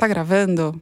Tá gravando?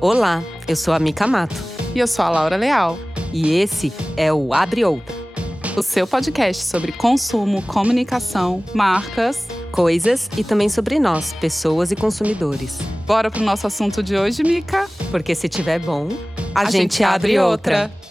Olá, eu sou a Mica Mato. E eu sou a Laura Leal. E esse é o Abre Outra o seu podcast sobre consumo, comunicação, marcas, coisas e também sobre nós, pessoas e consumidores. Bora pro nosso assunto de hoje, Mica? Porque se tiver bom, a, a gente, gente, abre outra. outra.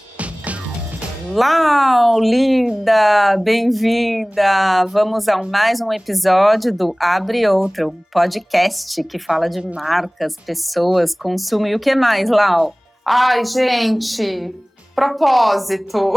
Lau, linda, bem-vinda! Vamos a mais um episódio do Abre Outra, um podcast que fala de marcas, pessoas, consumo e o que mais, Lau? Ai, gente, propósito.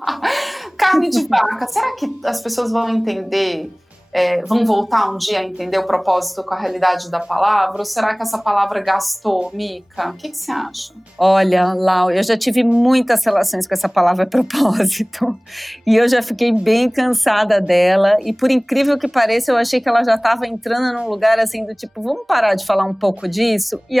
Carne de vaca. Será que as pessoas vão entender é, vão voltar um dia a entender o propósito com a realidade da palavra? Ou será que essa palavra gastou, Mica? O que, que você acha? Olha, Lau, eu já tive muitas relações com essa palavra propósito. E eu já fiquei bem cansada dela. E por incrível que pareça, eu achei que ela já estava entrando num lugar assim do tipo, vamos parar de falar um pouco disso? E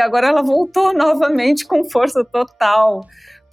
agora ela voltou novamente com força total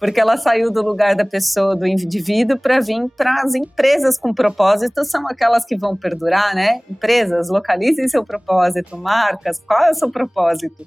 porque ela saiu do lugar da pessoa, do indivíduo, para vir para as empresas com propósito, são aquelas que vão perdurar, né? Empresas, localizem seu propósito, marcas, qual é o seu propósito?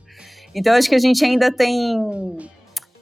Então, acho que a gente ainda tem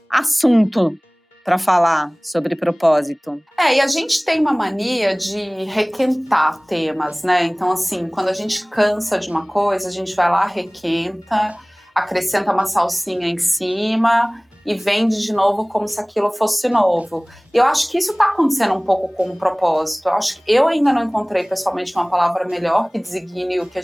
assunto para falar sobre propósito. É, e a gente tem uma mania de requentar temas, né? Então, assim, quando a gente cansa de uma coisa, a gente vai lá, requenta, acrescenta uma salsinha em cima e vende de novo como se aquilo fosse novo. E eu acho que isso está acontecendo um pouco com o propósito. Eu acho que eu ainda não encontrei pessoalmente uma palavra melhor que designe o que a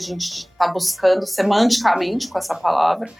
gente está buscando semanticamente com essa palavra.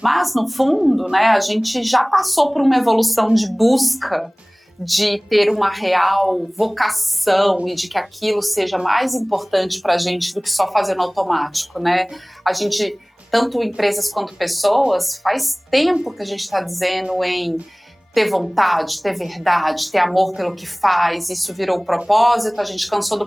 Mas no fundo, né, a gente já passou por uma evolução de busca de ter uma real vocação e de que aquilo seja mais importante para a gente do que só fazer no automático, né? A gente tanto empresas quanto pessoas, faz tempo que a gente está dizendo em ter vontade, ter verdade, ter amor pelo que faz, isso virou propósito, a gente cansou do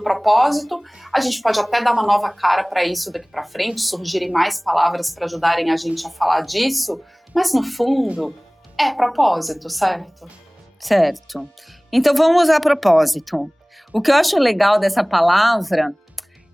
propósito, a gente pode até dar uma nova cara para isso daqui para frente, surgirem mais palavras para ajudarem a gente a falar disso, mas no fundo é propósito, certo? Certo. Então vamos a propósito. O que eu acho legal dessa palavra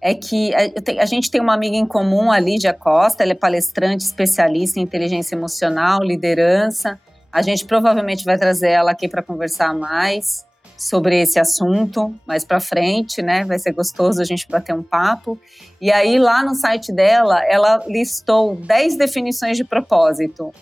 é que a, a, gente tem uma amiga em comum, a Lídia Costa, ela é palestrante especialista em inteligência emocional, liderança. A gente provavelmente vai trazer ela aqui para conversar mais sobre esse assunto mais para frente, né? Vai ser gostoso a gente bater um papo. E aí lá no site dela, ela listou 10 definições de propósito.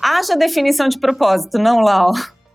Haja definição de propósito, não, Lau?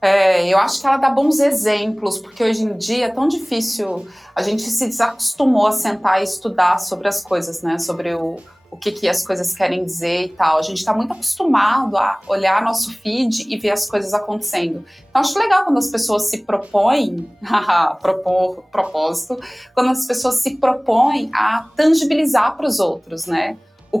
É, eu acho que ela dá bons exemplos, porque hoje em dia é tão difícil, a gente se desacostumou a sentar e estudar sobre as coisas, né? Sobre o, o que, que as coisas querem dizer e tal. A gente está muito acostumado a olhar nosso feed e ver as coisas acontecendo. Então, acho legal quando as pessoas se propõem, propor, propósito, quando as pessoas se propõem a tangibilizar para os outros, né? O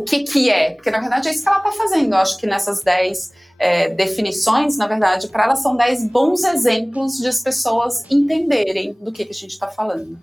que que é? Porque, na verdade, é isso que ela está fazendo. Eu acho que nessas 10 é, definições, na verdade, para elas são 10 bons exemplos de as pessoas entenderem do que, que a gente está falando.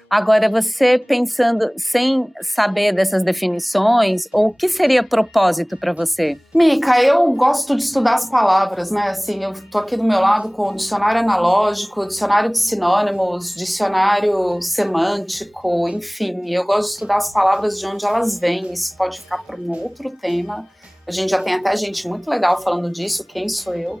Agora, você pensando sem saber dessas definições, ou o que seria propósito para você? Mica, eu gosto de estudar as palavras, né? Assim, eu tô aqui do meu lado com o dicionário analógico, dicionário de sinônimos, dicionário semântico, enfim, eu gosto de estudar as palavras de onde elas vêm. Isso pode ficar para um outro tema. A gente já tem até gente muito legal falando disso, quem sou eu.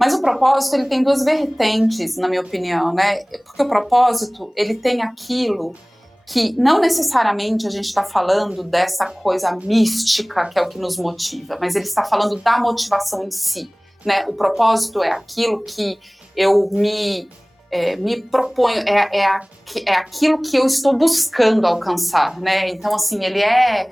Mas o propósito, ele tem duas vertentes, na minha opinião, né? Porque o propósito, ele tem aquilo que não necessariamente a gente está falando dessa coisa mística que é o que nos motiva, mas ele está falando da motivação em si, né? O propósito é aquilo que eu me é, me proponho, é, é, é aquilo que eu estou buscando alcançar, né? Então, assim, ele é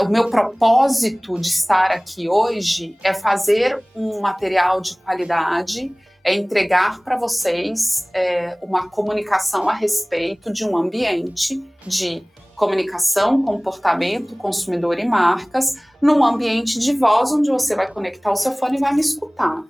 o meu propósito de estar aqui hoje é fazer um material de qualidade, é entregar para vocês é, uma comunicação a respeito de um ambiente de comunicação, comportamento, consumidor e marcas, num ambiente de voz onde você vai conectar o seu fone e vai me escutar.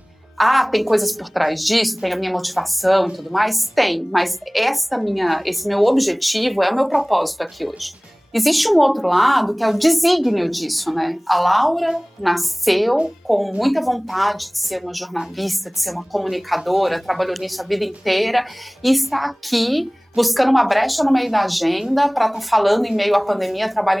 Ah, tem coisas por trás disso, tem a minha motivação e tudo mais? Tem, mas esta minha, esse meu objetivo é o meu propósito aqui hoje. Existe um outro lado que é o desígnio disso, né? A Laura nasceu com muita vontade de ser uma jornalista, de ser uma comunicadora, trabalhou nisso a vida inteira e está aqui buscando uma brecha no meio da agenda para estar tá falando em meio à pandemia, trabalho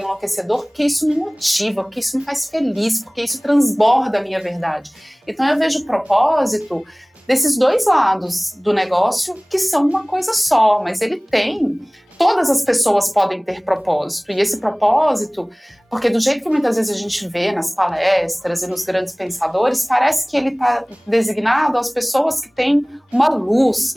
enlouquecedor, porque isso me motiva, porque isso me faz feliz, porque isso transborda a minha verdade. Então eu vejo o propósito desses dois lados do negócio que são uma coisa só, mas ele tem todas as pessoas podem ter propósito. E esse propósito, porque do jeito que muitas vezes a gente vê nas palestras e nos grandes pensadores, parece que ele está designado às pessoas que têm uma luz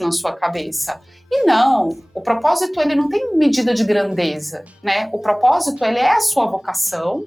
na sua cabeça. E não, o propósito ele não tem medida de grandeza, né? O propósito ele é a sua vocação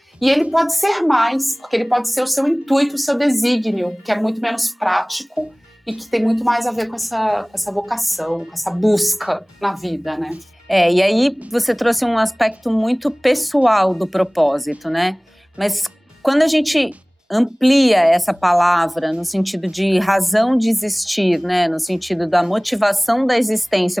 e ele pode ser mais, porque ele pode ser o seu intuito, o seu desígnio, que é muito menos prático e que tem muito mais a ver com essa, com essa vocação, com essa busca na vida, né? É, e aí você trouxe um aspecto muito pessoal do propósito, né? Mas quando a gente amplia essa palavra no sentido de razão de existir, né, no sentido da motivação da existência,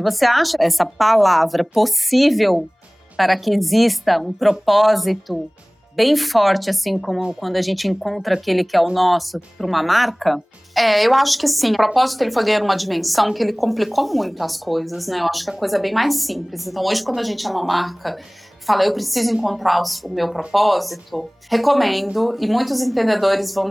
você acha essa palavra possível para que exista um propósito bem forte, assim como quando a gente encontra aquele que é o nosso para uma marca? É, eu acho que sim. O propósito ele foi ganhando uma dimensão que ele complicou muito as coisas, né? Eu acho que a coisa é bem mais simples. Então, hoje, quando a gente é uma marca fala, eu preciso encontrar o meu propósito, recomendo. E muitos entendedores vão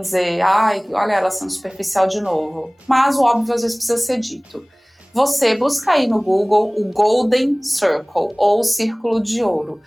dizer, ai, olha ela sendo superficial de novo. Mas o óbvio às vezes precisa ser dito. Você busca aí no Google o Golden Circle ou Círculo de Ouro.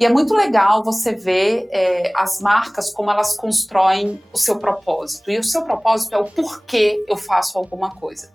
E é muito legal você ver é, as marcas como elas constroem o seu propósito. E o seu propósito é o porquê eu faço alguma coisa.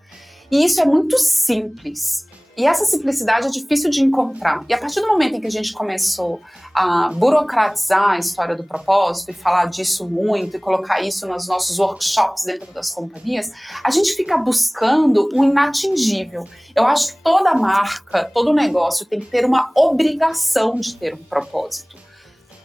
E isso é muito simples. E essa simplicidade é difícil de encontrar. E a partir do momento em que a gente começou a burocratizar a história do propósito e falar disso muito e colocar isso nos nossos workshops dentro das companhias, a gente fica buscando um inatingível. Eu acho que toda marca, todo negócio tem que ter uma obrigação de ter um propósito.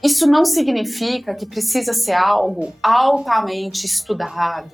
Isso não significa que precisa ser algo altamente estudado,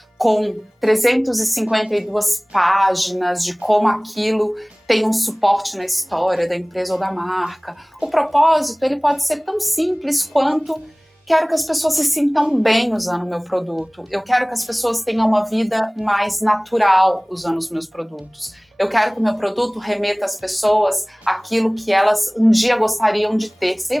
com 352 páginas de como aquilo tem um suporte na história da empresa ou da marca. O propósito ele pode ser tão simples quanto quero que as pessoas se sintam bem usando o meu produto. Eu quero que as pessoas tenham uma vida mais natural usando os meus produtos. Eu quero que o meu produto remeta às pessoas aquilo que elas um dia gostariam de ter, sei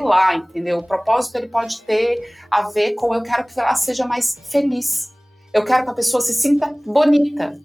lá, entendeu? O propósito ele pode ter a ver com eu quero que ela seja mais feliz. Eu quero que a pessoa se sinta bonita.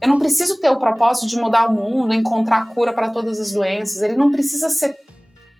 Eu não preciso ter o propósito de mudar o mundo, encontrar cura para todas as doenças. Ele não precisa ser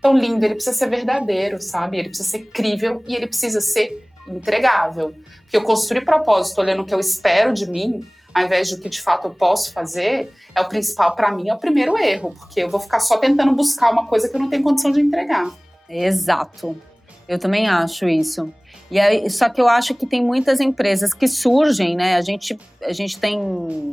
tão lindo, ele precisa ser verdadeiro, sabe? Ele precisa ser crível e ele precisa ser entregável. Porque eu construir propósito olhando o que eu espero de mim, ao invés do que de fato eu posso fazer, é o principal para mim, é o primeiro erro, porque eu vou ficar só tentando buscar uma coisa que eu não tenho condição de entregar. Exato. Eu também acho isso. E aí, só que eu acho que tem muitas empresas que surgem, né? A gente, a gente tem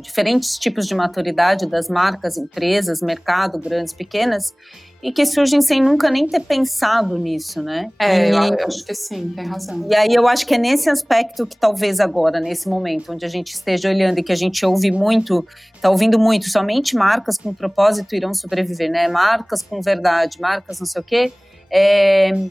diferentes tipos de maturidade das marcas, empresas, mercado, grandes, pequenas, e que surgem sem nunca nem ter pensado nisso, né? É, e, eu acho que sim, tem razão. E aí eu acho que é nesse aspecto que talvez agora, nesse momento, onde a gente esteja olhando e que a gente ouve muito, está ouvindo muito, somente marcas com propósito irão sobreviver, né? Marcas com verdade, marcas não sei o quê. É,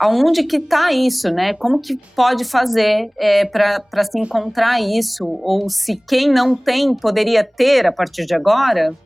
aonde que está isso, né? Como que pode fazer é, para se encontrar isso? Ou se quem não tem poderia ter a partir de agora?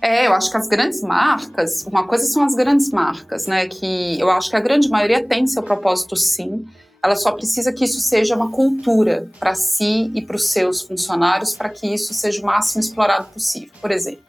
É, eu acho que as grandes marcas, uma coisa são as grandes marcas, né? Que eu acho que a grande maioria tem seu propósito sim. Ela só precisa que isso seja uma cultura para si e para os seus funcionários, para que isso seja o máximo explorado possível. Por exemplo,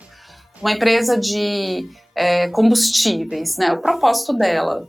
uma empresa de é, combustíveis, né? O propósito dela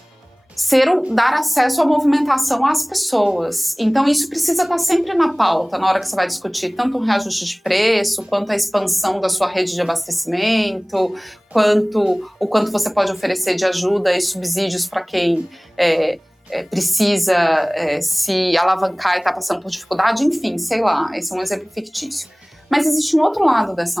ser um, dar acesso à movimentação às pessoas. Então isso precisa estar sempre na pauta na hora que você vai discutir tanto um reajuste de preço, quanto a expansão da sua rede de abastecimento, quanto o quanto você pode oferecer de ajuda e subsídios para quem é, é, precisa é, se alavancar e está passando por dificuldade, enfim, sei lá, esse é um exemplo fictício. Mas existe um outro lado dessa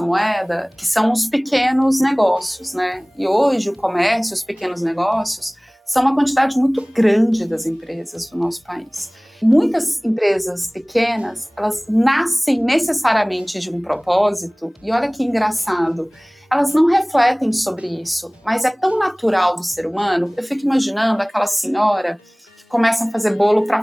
moeda, que são os pequenos negócios, né? E hoje o comércio, os pequenos negócios, são uma quantidade muito grande das empresas do nosso país. Muitas empresas pequenas, elas nascem necessariamente de um propósito, e olha que engraçado, elas não refletem sobre isso, mas é tão natural do ser humano. Eu fico imaginando aquela senhora que começa a fazer bolo para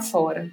fora.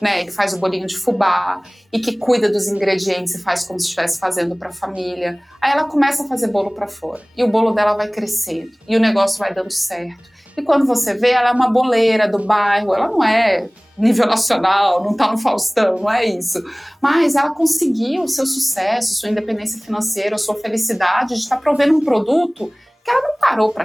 né, que faz o bolinho de fubá e que cuida dos ingredientes e faz como se estivesse fazendo para a família. Aí ela começa a fazer bolo para fora e o bolo dela vai crescendo e o negócio vai dando certo. E quando você vê, ela é uma boleira do bairro, ela não é nível nacional, não está no Faustão, não é isso. Mas ela conseguiu o seu sucesso, sua independência financeira, sua felicidade de estar tá provendo um produto que ela não parou para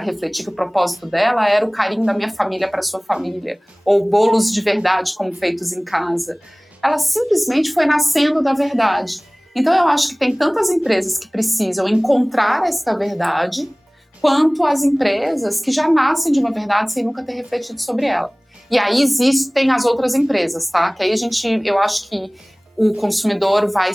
refletir que o propósito dela era o carinho da minha família para sua família, ou bolos de verdade como feitos em casa. Ela simplesmente foi nascendo da verdade. Então eu acho que tem tantas empresas que precisam encontrar esta verdade, quanto as empresas que já nascem de uma verdade sem nunca ter refletido sobre ela. E aí existem as outras empresas, tá? Que aí a gente, eu acho que o consumidor vai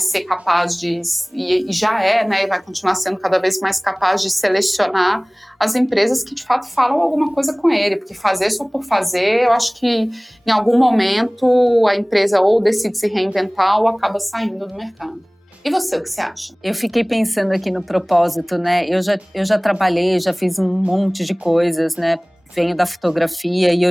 ser capaz de, e, já é, né, e vai continuar sendo cada vez mais capaz de selecionar as empresas que de fato falam alguma coisa com ele, porque fazer só por fazer, eu acho que em algum momento a empresa ou decide se reinventar ou acaba saindo do mercado. E você, o que você acha? Eu fiquei pensando aqui no propósito, né? Eu já, eu já trabalhei, já fiz um monte de coisas, né? Venho da fotografia e eu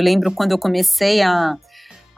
lembro quando eu comecei a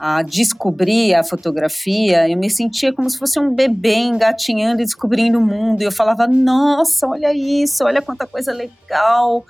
a descobrir a fotografia, eu me sentia como se fosse um bebê engatinhando e descobrindo o mundo. E eu falava: nossa, olha isso, olha quanta coisa legal.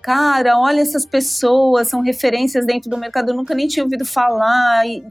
Cara, olha essas pessoas, são referências dentro do mercado, eu nunca nem tinha ouvido falar. E,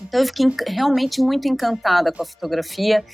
então eu fiquei realmente muito encantada com a fotografia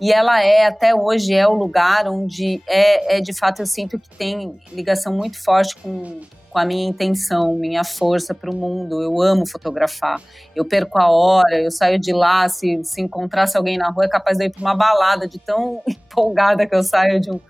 e ela é até hoje é o lugar onde é, é de fato eu sinto que tem ligação muito forte com com a minha intenção, minha força para o mundo. Eu amo fotografar. Eu perco a hora, eu saio de lá. Se, se encontrasse alguém na rua, é capaz de ir para uma balada, de tão empolgada que eu saio de um,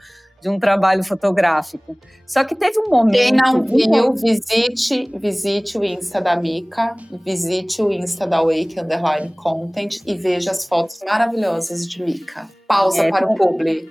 de um trabalho fotográfico. Só que teve um momento. Quem não viu, visite, visite o Insta da Mica, visite o Insta da Wake Underline Content e veja as fotos maravilhosas de Mica. Pausa é, para o publi.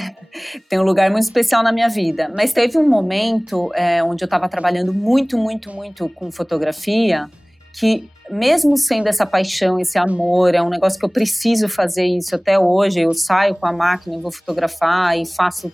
Tem um lugar muito especial na minha vida. Mas teve um momento é, onde eu estava trabalhando muito, muito, muito com fotografia, que mesmo sendo essa paixão, esse amor, é um negócio que eu preciso fazer isso até hoje. Eu saio com a máquina, vou fotografar e faço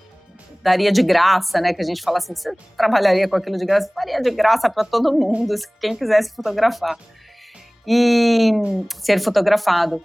daria de graça, né? Que a gente fala assim, você trabalharia com aquilo de graça? Faria de graça para todo mundo, quem quisesse fotografar. E ser fotografado.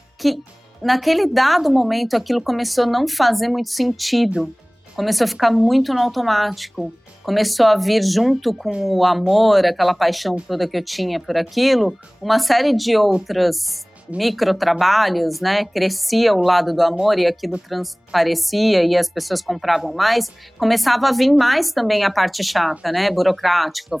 Que naquele dado momento aquilo começou a não fazer muito sentido, começou a ficar muito no automático, começou a vir junto com o amor, aquela paixão toda que eu tinha por aquilo, uma série de outras microtrabalhos, né, crescia o lado do amor e aquilo transparecia e as pessoas compravam mais, começava a vir mais também a parte chata, né, burocrática, o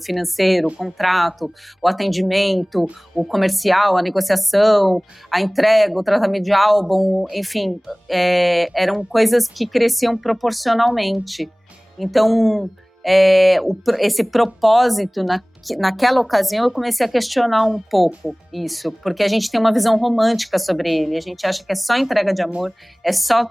financeiro, o contrato, o atendimento, o comercial, a negociação, a entrega, o tratamento de álbum, enfim, é, eram coisas que cresciam proporcionalmente. Então, é, o, esse propósito na, naquela ocasião eu comecei a questionar um pouco isso, porque a gente tem uma visão romântica sobre ele. A gente acha que é só entrega de amor, é só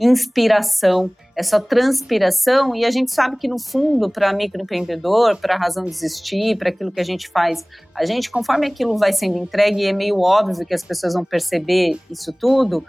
inspiração, é só transpiração, e a gente sabe que no fundo, para microempreendedor, para a razão de existir, para aquilo que a gente faz, a gente, conforme aquilo vai sendo entregue, é meio óbvio que as pessoas vão perceber isso tudo,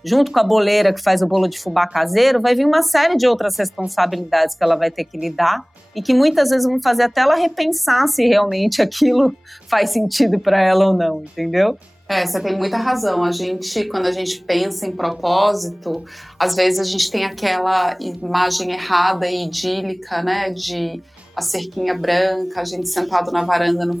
junto com a boleira que faz o bolo de fubá caseiro, vai vir uma série de outras responsabilidades que ela vai ter que lidar e que muitas vezes vão fazer até ela repensar se realmente aquilo faz sentido para ela ou não, entendeu? É, você tem muita razão. A gente, quando a gente pensa em propósito, às vezes a gente tem aquela imagem errada e idílica, né, de a cerquinha branca, a gente sentado na varanda no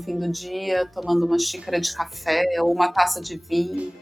fim do dia, tomando uma xícara de café ou uma taça de vinho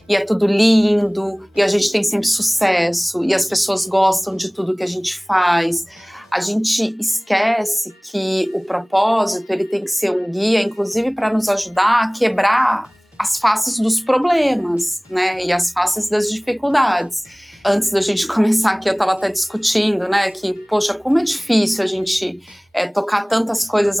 e é tudo lindo, e a gente tem sempre sucesso, e as pessoas gostam de tudo que a gente faz. A gente esquece que o propósito ele tem que ser um guia, inclusive para nos ajudar a quebrar as faces dos problemas, né, e as faces das dificuldades. Antes da gente começar aqui, eu estava até discutindo, né, que poxa, como é difícil a gente é, tocar tantas coisas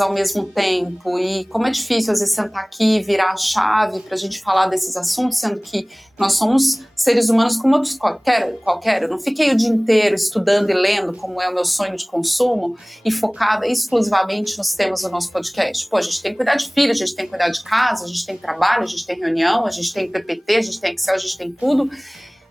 ao mesmo tempo e como é difícil às vezes sentar aqui e virar a chave para a gente falar desses assuntos, sendo que nós somos seres humanos como outros qualquer, qualquer. Eu não fiquei o dia inteiro estudando e lendo, como é o meu sonho de consumo, e focada exclusivamente nos temas do nosso podcast. Pô, a gente tem que cuidar de filho, a gente tem que cuidar de casa, a gente tem trabalho, a gente tem reunião, a gente tem PPT, a gente tem Excel, a gente tem tudo.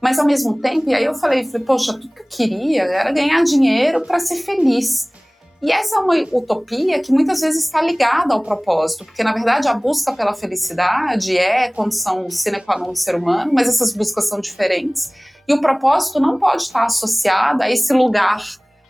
Mas ao mesmo tempo, e aí eu falei, falei, poxa, tudo que eu queria era ganhar dinheiro para ser feliz. E essa é uma utopia que muitas vezes está ligada ao propósito, porque na verdade a busca pela felicidade é condição sine qua non do ser humano, mas essas buscas são diferentes. E o propósito não pode estar associado a esse lugar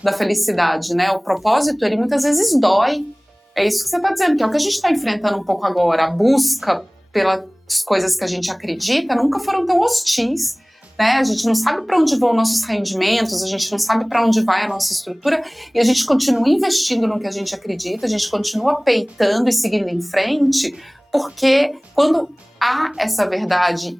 da felicidade, né? O propósito, ele muitas vezes dói. É isso que você está dizendo, que é o que a gente está enfrentando um pouco agora. A busca pelas coisas que a gente acredita nunca foram tão hostis né? A gente não sabe para onde vão nossos rendimentos, a gente não sabe para onde vai a nossa estrutura e a gente continua investindo no que a gente acredita, a gente continua peitando e seguindo em frente, porque quando há essa verdade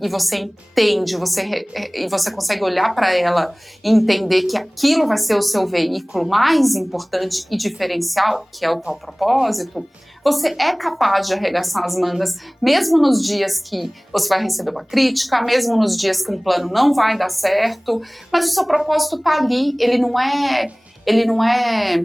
e você entende, você e você consegue olhar para ela e entender que aquilo vai ser o seu veículo mais importante e diferencial, que é o tal propósito, você é capaz de arregaçar as mangas, mesmo nos dias que você vai receber uma crítica, mesmo nos dias que um plano não vai dar certo, mas o seu propósito está ali, ele não é, ele não é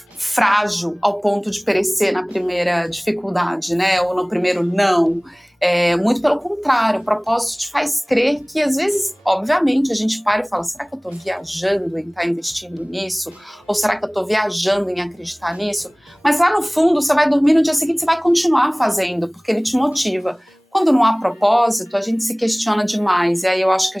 frágil ao ponto de perecer na primeira dificuldade, né, ou no primeiro não. É, muito pelo contrário, o propósito te faz crer que, às vezes, obviamente, a gente para e fala: será que eu estou viajando em estar tá investindo nisso? Ou será que eu estou viajando em acreditar nisso? Mas lá no fundo, você vai dormir no dia seguinte, você vai continuar fazendo, porque ele te motiva. Quando não há propósito, a gente se questiona demais, e aí eu acho que a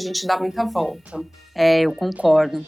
gente dá muita volta. É, eu concordo.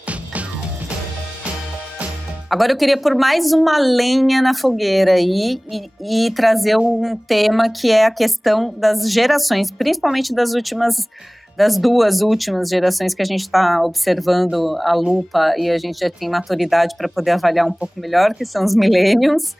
Agora eu queria pôr mais uma lenha na fogueira aí e, e, trazer um tema que é a questão das gerações, principalmente das últimas, das duas últimas gerações que a gente está observando a lupa e a gente já tem maturidade para poder avaliar um pouco melhor, que são os millennials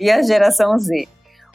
e a geração Z.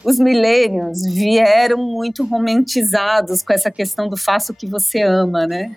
Os millennials vieram muito romantizados com essa questão do faça o que você ama, né?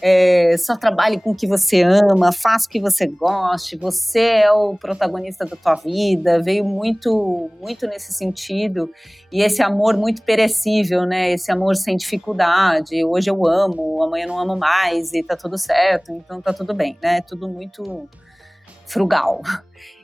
É, só trabalhe com o que você ama, faça o que você goste, você é o protagonista da tua vida, veio muito, muito nesse sentido, e esse amor muito perecível, né, esse amor sem dificuldade, hoje eu amo, amanhã não amo mais, e tá tudo certo, então tá tudo bem, né, tudo muito frugal.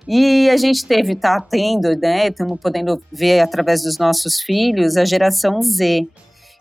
E a gente teve, tá tendo, né, estamos podendo ver através dos nossos filhos, a geração Z,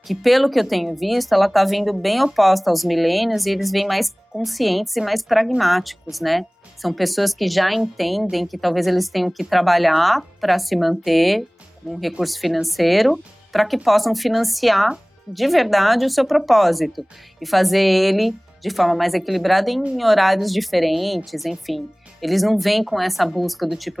que pelo que eu tenho visto, ela está vindo bem oposta aos milênios e eles vêm mais conscientes e mais pragmáticos, né? São pessoas que já entendem que talvez eles tenham que trabalhar para se manter um recurso financeiro, para que possam financiar de verdade o seu propósito e fazer ele de forma mais equilibrada em horários diferentes, enfim. Eles não vêm com essa busca do tipo,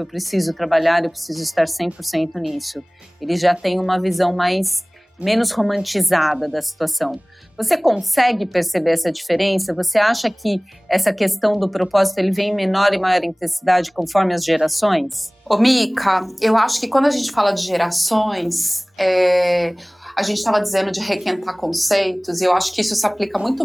eu preciso trabalhar, eu preciso estar 100% nisso. Eles já têm uma visão mais menos romantizada da situação. Você consegue perceber essa diferença? Você acha que essa questão do propósito ele vem em menor e maior intensidade conforme as gerações? Ô, Mica, eu acho que quando a gente fala de gerações, é, a gente estava dizendo de requentar conceitos e eu acho que isso se aplica muito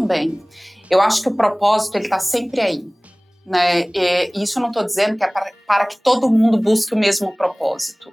bem. Eu acho que o propósito ele está sempre aí. Né? E isso eu não estou dizendo que é para, para que todo mundo busque o mesmo propósito,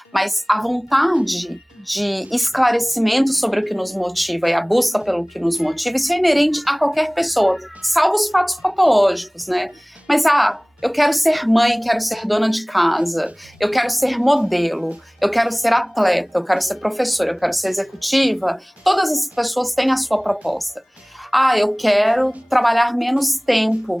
mas a vontade de esclarecimento sobre o que nos motiva e a busca pelo que nos motiva, isso é inerente a qualquer pessoa, salvo os fatos patológicos, né? Mas, ah, eu quero ser mãe, quero ser dona de casa, eu quero ser modelo, eu quero ser atleta, eu quero ser professora, eu quero ser executiva. Todas as pessoas têm a sua proposta ah, eu quero trabalhar menos tempo,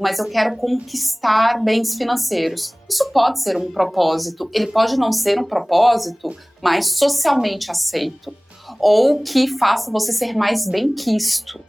mas eu quero conquistar bens financeiros. Isso pode ser um propósito, ele pode não ser um propósito mais socialmente aceito, ou que faça você ser mais bem quisto.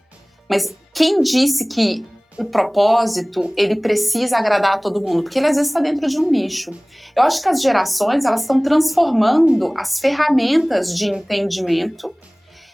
Mas quem disse que o propósito ele precisa agradar a todo mundo, porque ele às vezes está dentro de um nicho. Eu acho que as gerações elas estão transformando as ferramentas de entendimento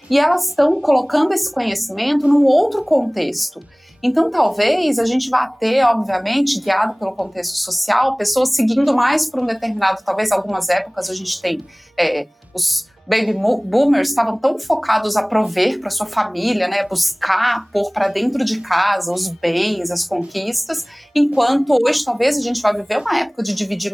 e elas estão colocando esse conhecimento num outro contexto. Então, talvez a gente vá ter, obviamente, guiado pelo contexto social, pessoas seguindo mais por um determinado, talvez algumas épocas a gente tem é, os baby boomers estavam tão focados a prover para sua família, né, buscar pôr para dentro de casa os bens, as conquistas, enquanto hoje talvez a gente vai viver uma época de dividir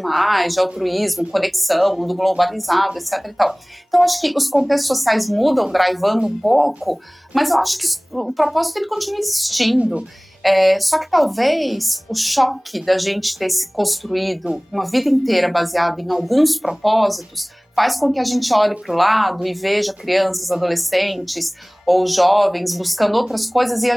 mais, de altruísmo, conexão, mundo globalizado, etc. E tal. Então acho que os contextos sociais mudam, drivando um pouco, mas eu acho que o propósito ele continua existindo. É, só que talvez o choque da gente ter se construído uma vida inteira baseada em alguns propósitos faz com que a gente olhe para o lado e veja crianças, adolescentes ou jovens buscando outras coisas e a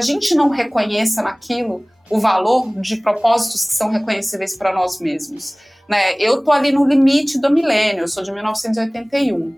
gente não reconheça naquilo o valor de propósitos que são reconhecíveis para nós mesmos. Né? Eu tô ali no limite do milênio, eu sou de 1981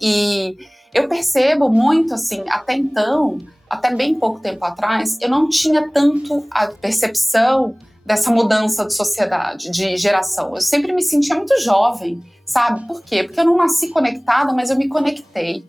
e eu percebo muito assim, até então, até bem pouco tempo atrás, eu não tinha tanto a percepção dessa mudança de sociedade, de geração. Eu sempre me sentia muito jovem, sabe? Por quê? Porque eu não nasci conectada, mas eu me conectei.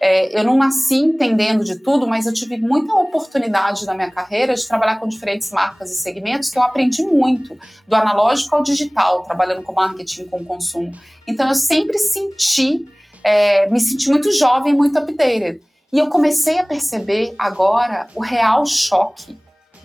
É, eu não nasci entendendo de tudo, mas eu tive muita oportunidade na minha carreira de trabalhar com diferentes marcas e segmentos que eu aprendi muito, do analógico ao digital, trabalhando com marketing, com consumo. Então eu sempre senti, é, me senti muito jovem, muito updated. E eu comecei a perceber agora o real choque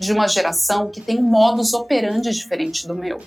de uma geração que tem um modus operandi diferente do meu,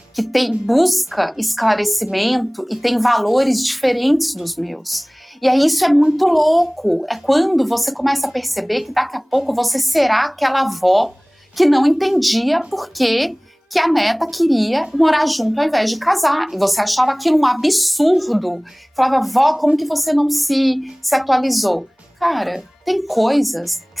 que tem busca esclarecimento e tem valores diferentes dos meus. E aí isso é muito louco. É quando você começa a perceber que daqui a pouco você será aquela avó que não entendia por que, que a neta queria morar junto ao invés de casar. E você achava aquilo um absurdo. Falava, vó, como que você não se, se atualizou? Cara, tem coisas que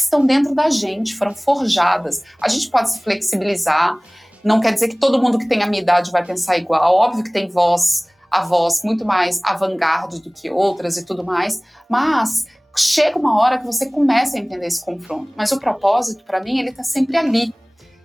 estão dentro da gente, foram forjadas. A gente pode se flexibilizar, não quer dizer que todo mundo que tem a minha idade vai pensar igual. Óbvio que tem voz, a voz muito mais avant-garde do que outras e tudo mais, mas chega uma hora que você começa a entender esse confronto. Mas o propósito, para mim, ele está sempre ali.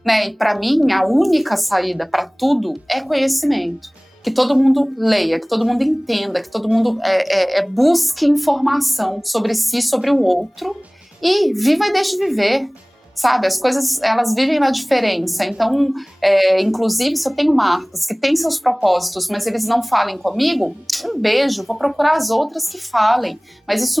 Né? E para mim, a única saída para tudo é conhecimento que todo mundo leia, que todo mundo entenda, que todo mundo é, é, é busque informação sobre si, sobre o outro e viva e deixe viver. Sabe, as coisas elas vivem na diferença. Então, é, inclusive, se eu tenho marcas que têm seus propósitos, mas eles não falem comigo, um beijo, vou procurar as outras que falem. Mas isso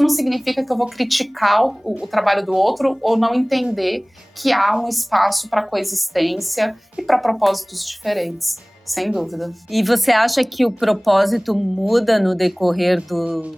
não significa que eu vou criticar o, o trabalho do outro ou não entender que há um espaço para coexistência e para propósitos diferentes sem dúvida. E você acha que o propósito muda no decorrer do,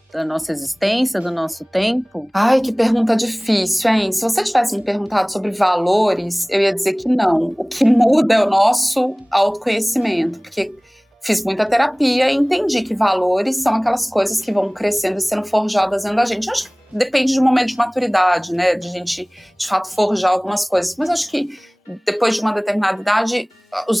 da nossa existência, do nosso tempo? Ai, que pergunta difícil, hein? Se você tivesse me perguntado sobre valores, eu ia dizer que não. O que muda é o nosso autoconhecimento, porque fiz muita terapia e entendi que valores são aquelas coisas que vão crescendo e sendo forjadas dentro da gente. Eu acho que depende de um momento de maturidade, né? De gente, de fato, forjar algumas coisas. Mas acho que depois de uma determinada idade, os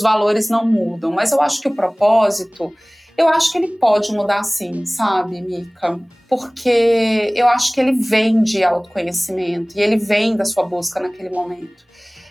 valores não mudam. Mas eu acho que o propósito, eu acho que ele pode mudar sim, sabe, Mika? Porque eu acho que ele vem de autoconhecimento e ele vem da sua busca naquele momento.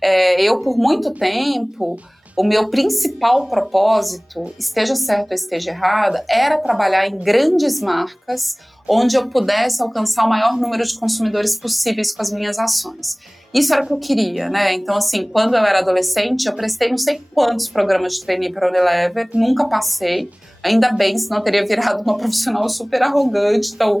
É, eu, por muito tempo, o meu principal propósito, esteja certo ou esteja errada, era trabalhar em grandes marcas onde eu pudesse alcançar o maior número de consumidores possíveis com as minhas ações. Isso era o que eu queria, né? Então, assim, quando eu era adolescente, eu prestei não sei quantos programas de trainee para Unilever, nunca passei. Ainda bem, senão eu teria virado uma profissional super arrogante. Então,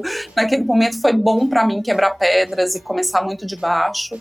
naquele momento foi bom para mim quebrar pedras e começar muito de baixo.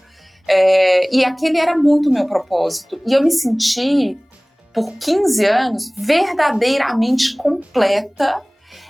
É, e aquele era muito o meu propósito. E eu me senti, por 15 anos, verdadeiramente completa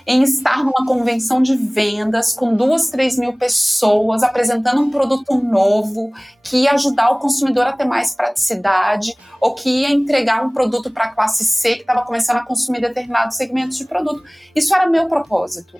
em estar numa convenção de vendas com duas, três mil pessoas apresentando um produto novo que ia ajudar o consumidor a ter mais praticidade ou que ia entregar um produto para a classe C que estava começando a consumir determinados segmentos de produto. Isso era meu propósito.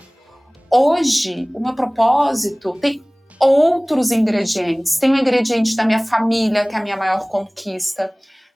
Hoje, o meu propósito tem outros ingredientes. Tem o ingrediente da minha família, que é a minha maior conquista.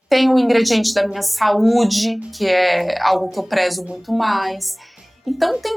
Tem o ingrediente da minha saúde, que é algo que eu prezo muito mais então tem,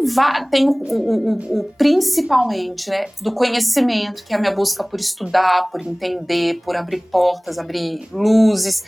tem o, o, o, principalmente né, do conhecimento, que é a minha busca por estudar, por entender, por abrir portas, abrir luzes.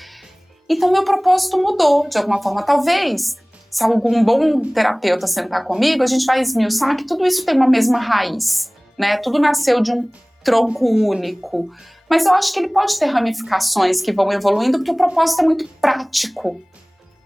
Então meu propósito mudou de alguma forma. Talvez, se algum bom terapeuta sentar comigo, a gente vai esmiuçar que tudo isso tem uma mesma raiz. Né? Tudo nasceu de um tronco único. Mas eu acho que ele pode ter ramificações que vão evoluindo, porque o propósito é muito prático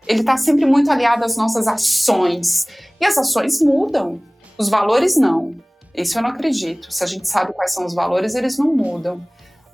ele está sempre muito aliado às nossas ações. E as ações mudam, os valores não. Isso eu não acredito. Se a gente sabe quais são os valores, eles não mudam.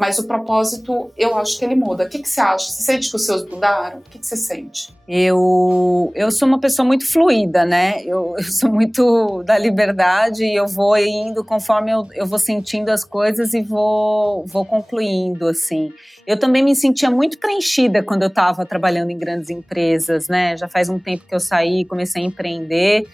Mas o propósito, eu acho que ele muda. O que, que você acha? Você sente que os seus mudaram? O que, que você sente? Eu, eu sou uma pessoa muito fluida, né? Eu, eu sou muito da liberdade e eu vou indo conforme eu, eu vou sentindo as coisas e vou, vou concluindo, assim. Eu também me sentia muito preenchida quando eu estava trabalhando em grandes empresas, né? Já faz um tempo que eu saí, comecei a empreender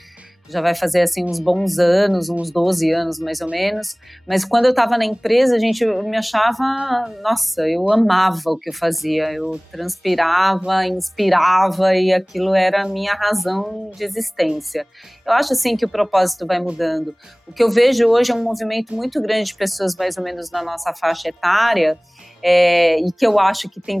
já vai fazer assim uns bons anos, uns 12 anos mais ou menos. Mas quando eu estava na empresa, a gente me achava, nossa, eu amava o que eu fazia. Eu transpirava, inspirava e aquilo era a minha razão de existência. Eu acho assim que o propósito vai mudando. O que eu vejo hoje é um movimento muito grande de pessoas mais ou menos na nossa faixa etária é, e que eu acho que tem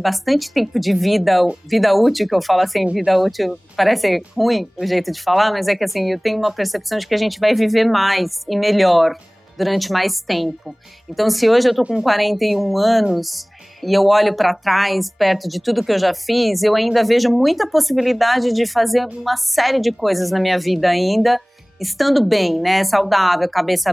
bastante tempo de vida, vida útil, que eu falo assim, vida útil, parece ruim o jeito de falar, mas é que assim, eu tenho uma percepção de que a gente vai viver mais e melhor durante mais tempo. Então, se hoje eu tô com 41 anos e eu olho para trás, perto de tudo que eu já fiz, eu ainda vejo muita possibilidade de fazer uma série de coisas na minha vida ainda, estando bem, né? Saudável, cabeça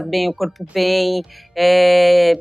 bem, o corpo bem, é,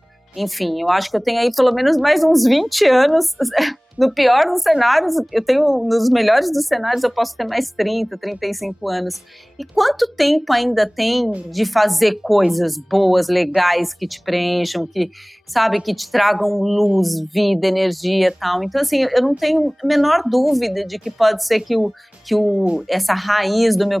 enfim, eu acho que eu tenho aí pelo menos mais uns 20 anos. No pior dos cenários, eu tenho, nos melhores dos cenários, eu posso ter mais 30, 35 anos. E quanto tempo ainda tem de fazer coisas boas, legais, que te preencham, que, sabe, que te tragam luz, vida, energia tal. Então, assim, eu não tenho a menor dúvida de que pode ser que, o, que o, essa raiz do meu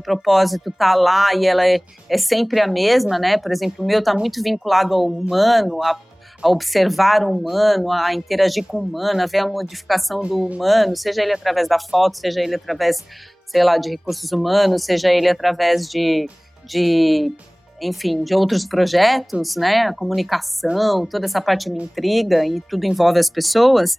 propósito tá lá e ela é, é sempre a mesma, né? Por exemplo, o meu tá muito vinculado ao humano, a a observar o humano, a interagir com o humano, a ver a modificação do humano, seja ele através da foto, seja ele através, sei lá, de recursos humanos, seja ele através de, de enfim, de outros projetos, né? A comunicação, toda essa parte me intriga e tudo envolve as pessoas.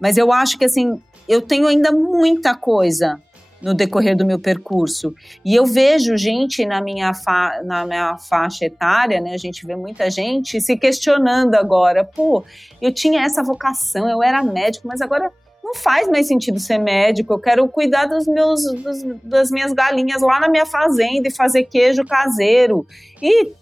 Mas eu acho que assim, eu tenho ainda muita coisa no decorrer do meu percurso. E eu vejo gente na minha, fa na minha faixa etária, né? A gente vê muita gente se questionando agora. Pô, eu tinha essa vocação, eu era médico, mas agora não faz mais sentido ser médico. Eu quero cuidar dos meus, dos, das minhas galinhas lá na minha fazenda e fazer queijo caseiro. E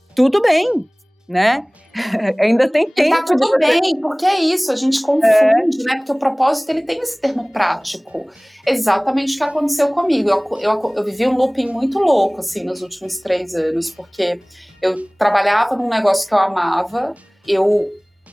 tudo bem, né? Ainda tem tempo. E tá tudo bem, porque é isso, a gente confunde, é. né? Porque o propósito ele tem esse termo prático. Exatamente o que aconteceu comigo. Eu, eu, eu vivi um looping muito louco, assim, nos últimos três anos, porque eu trabalhava num negócio que eu amava, eu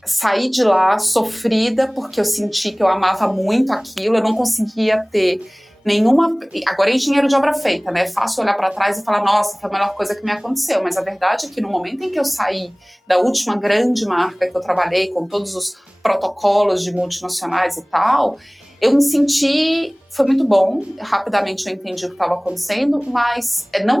saí de lá sofrida porque eu senti que eu amava muito aquilo, eu não conseguia ter nenhuma. Agora é engenheiro de obra feita, né? É fácil olhar para trás e falar, nossa, foi a melhor coisa que me aconteceu. Mas a verdade é que no momento em que eu saí da última grande marca que eu trabalhei, com todos os protocolos de multinacionais e tal, eu me senti. Foi muito bom, rapidamente eu entendi o que estava acontecendo, mas é, não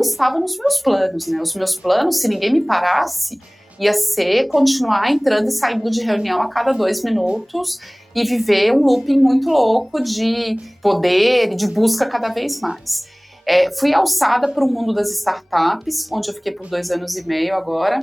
estava nos meus planos, né? Os meus planos, se ninguém me parasse, ia ser continuar entrando e saindo de reunião a cada dois minutos e viver um looping muito louco de poder e de busca cada vez mais. É, fui alçada para o mundo das startups, onde eu fiquei por dois anos e meio agora.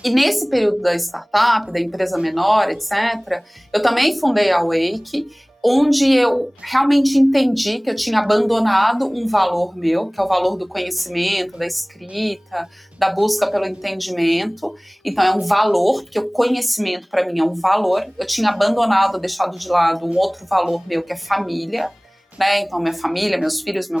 E nesse período da startup, da empresa menor, etc., eu também fundei a Wake onde eu realmente entendi que eu tinha abandonado um valor meu, que é o valor do conhecimento, da escrita, da busca pelo entendimento. Então é um valor, porque o conhecimento para mim é um valor. Eu tinha abandonado, deixado de lado um outro valor meu que é família. Né? Então, minha família, meus filhos, meu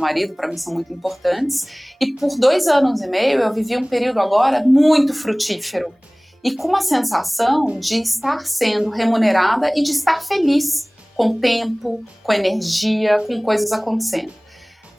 marido, para mim são muito importantes. E por dois anos e meio eu vivi um período agora muito frutífero e com uma sensação de estar sendo remunerada e de estar feliz com tempo, com energia, com coisas acontecendo.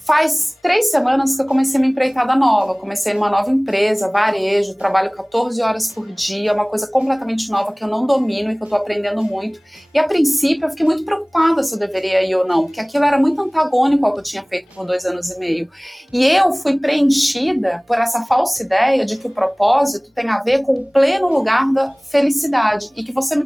Faz três semanas que eu comecei uma empreitada nova, comecei numa nova empresa, varejo, trabalho 14 horas por dia, uma coisa completamente nova que eu não domino e que eu estou aprendendo muito. E a princípio eu fiquei muito preocupada se eu deveria ir ou não, porque aquilo era muito antagônico ao que eu tinha feito por dois anos e meio. E eu fui preenchida por essa falsa ideia de que o propósito tem a ver com o pleno lugar da felicidade e que você me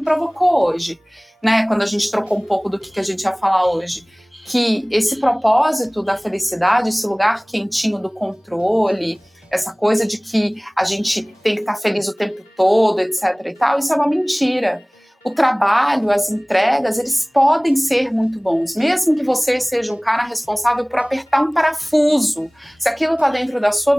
provocou hoje né, quando a gente trocou um pouco do que, a gente ia falar hoje, que esse propósito da felicidade, esse lugar quentinho do controle, essa coisa de que a gente tem que estar feliz o tempo todo, etc e tal, isso é uma mentira. O trabalho, as entregas, eles podem ser muito bons, mesmo que você seja um cara responsável por apertar um parafuso. Se aquilo está dentro da sua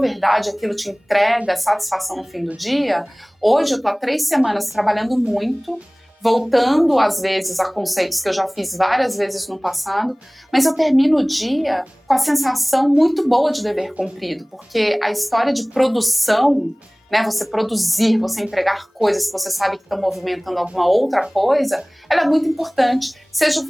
verdade, aquilo te entrega satisfação no fim do dia. Hoje eu estou há três semanas trabalhando muito, voltando às vezes a conceitos que eu já fiz várias vezes no passado, mas eu termino o dia com a sensação muito boa de dever cumprido, porque a história de produção né, você produzir, você entregar coisas que você sabe que estão movimentando alguma outra coisa, ela é muito importante. Seja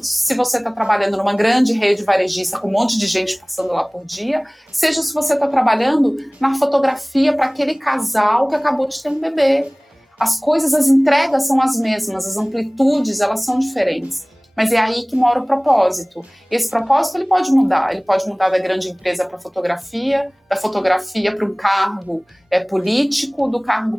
se você está trabalhando numa grande rede varejista com um monte de gente passando lá por dia, seja se você está trabalhando na fotografia para aquele casal que acabou de ter um bebê. As coisas, as entregas são as mesmas, as amplitudes elas são diferentes. Mas é aí que mora o propósito. Esse propósito ele pode mudar. Ele pode mudar da grande empresa para fotografia, da fotografia para um cargo é, político, do cargo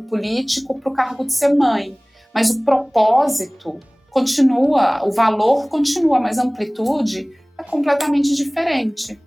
político para o cargo de ser mãe. Mas o propósito continua, o valor continua, mas a amplitude é completamente diferente.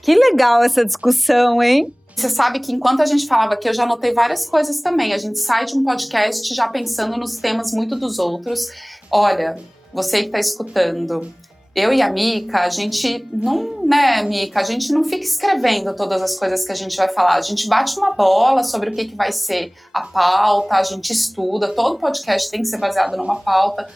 Que legal essa discussão, hein? Você sabe que enquanto a gente falava aqui, eu já anotei várias coisas também. A gente sai de um podcast já pensando nos temas muito dos outros. Olha, você que está escutando, eu e a Mica, a gente não, né, Mica, a gente não fica escrevendo todas as coisas que a gente vai falar. A gente bate uma bola sobre o que, que vai ser a pauta, a gente estuda, todo podcast tem que ser baseado numa pauta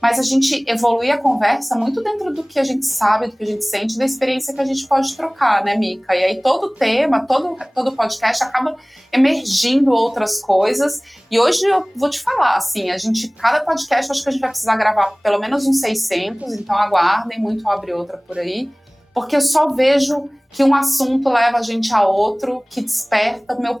mas a gente evolui a conversa muito dentro do que a gente sabe, do que a gente sente, da experiência que a gente pode trocar, né, Mica? E aí todo tema, todo, todo podcast acaba emergindo outras coisas. E hoje eu vou te falar, assim, a gente, cada podcast, acho que a gente vai precisar gravar pelo menos uns 600, então aguardem, muito abre outra por aí, porque eu só vejo que um assunto leva a gente a outro, que desperta o meu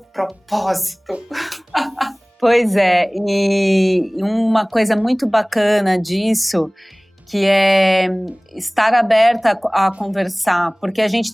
propósito. Pois é, e uma coisa muito bacana disso, que é estar aberta a, conversar, porque a gente,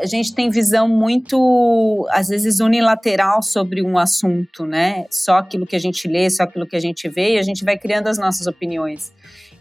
a gente tem visão muito, às vezes, unilateral sobre um assunto, né? Só aquilo que a gente lê, só aquilo que a gente vê, e a gente vai criando as nossas opiniões.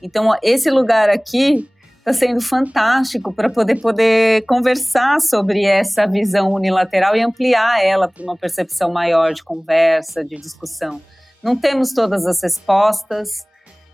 Então, esse lugar aqui está sendo fantástico para poder poder conversar sobre essa visão unilateral e ampliar ela para uma percepção maior de conversa, de discussão. Não temos todas as respostas,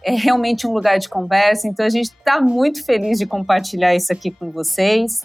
é realmente um lugar de conversa, então a gente está muito feliz de compartilhar isso aqui com vocês.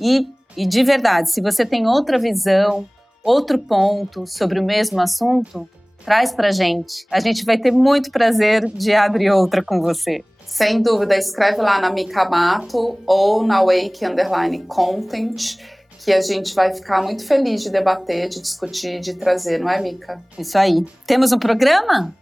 E, e de verdade, se você tem outra visão, outro ponto sobre o mesmo assunto, traz para gente. A gente vai ter muito prazer de abrir outra com você. Sem dúvida, escreve lá na Mikamato ou na Wake Underline Content, que a gente vai ficar muito feliz de debater, de discutir, de trazer, não é, Mica? Isso aí. Temos um programa?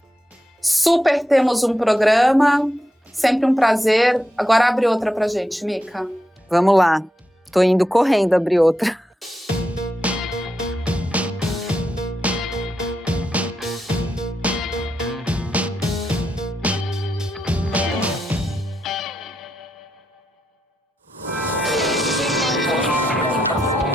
Super temos um programa. Sempre um prazer. Agora abre outra pra gente, Mica. Vamos lá. Tô indo correndo abrir outra.